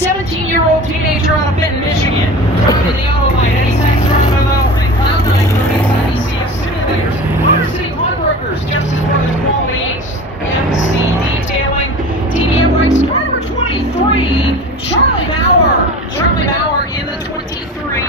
17-year-old teenager out of Benton, Michigan. Driving the auto line, Eddie Sachs running by Mallory. Cloud 9 for ICF simulators. Motor City Pawnbrokers, Justice Brothers Quality. MC Detailing. TDM Brakes, car number 23, Charlie Bauer. Charlie Bauer in the 23.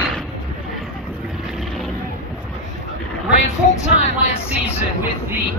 Ran full time last season with the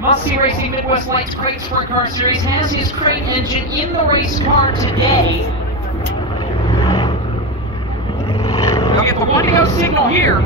Must See Racing Midwest Lights Crate Sprint Car Series. Has his crate engine in the race car today. He'll get the one to go signal here.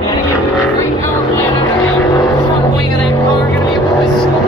And again, great power plant under the front wing of that car. Going to be able to slow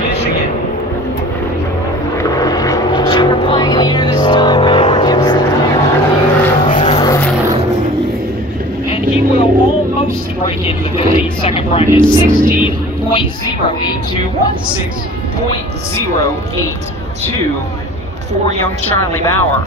Michigan. Super flag in the air this time. Bauer gives the clear. And he will almost break into the 15 second bracket. 16.082, 16.082 for young Charlie Bauer.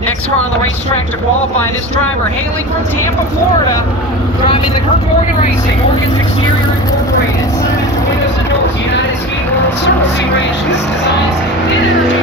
Next car on the racetrack to qualify this driver, hailing from Tampa, Florida, driving the Kirk Morgan Racing, Morgan's Exterior Incorporated, Simon Windows and Doors, United Speed World Servicing Ranch. This designs and energy.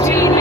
Car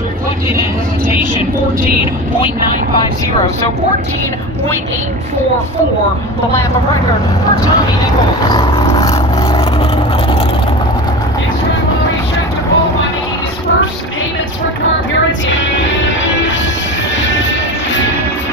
Reflecting that hesitation. 14.950. So 14.844, the lap of record for Tommy Nichols.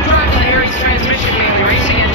Drive to the Transmission Racing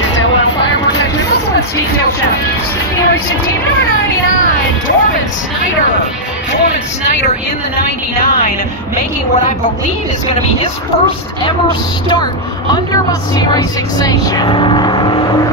Detail. Speed Racing Team number 99, Torben Snyder. Torben Snyder in the 99, making what I believe is going to be his first ever start under Must See Racing sanction.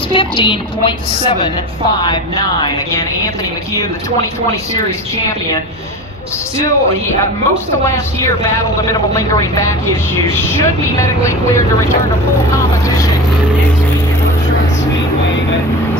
off the five nine. Again, Anthony McCune, the 2020 Series champion. Still, he uh, most of the last year battled a bit of a lingering back issue. Should be medically cleared to return to full competition next week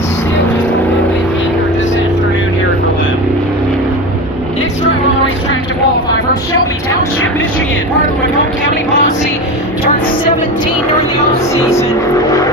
still just a little bit this afternoon here at Berlin. Next driver on the to qualify from Shelby Township, Michigan, part of the County Posse, turned 17 during the offseason. And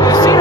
the Lucino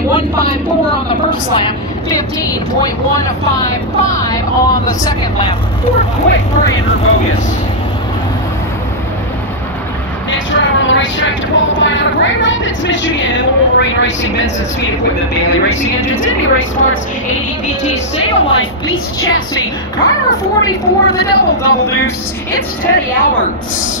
Michigan, the Wolverine Racing Benson Speed Equipment, Bailey Racing Engines, Indy Race Parts, ADPT, Sail Life, Beast Chassis, car number 44, the Double Double Deuce. It's Teddy Alberts.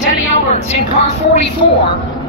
Teddy Alberts in car 44.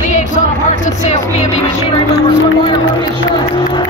Lee Apes Auto Parts and Sales, BME Machinery Movers, Footwear, Insurance.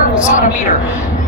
variables automator.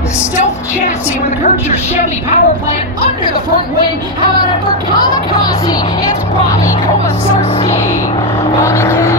The stealth chassis with a Kircher Chevy power plant under the front wing. How about it for Kamikaze? It's Bobby Komisarski. Bobby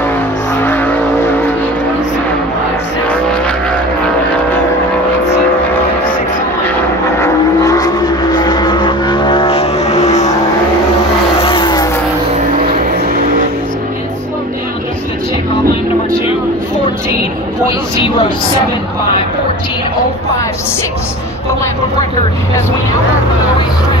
075 14056, the lap of record as we have.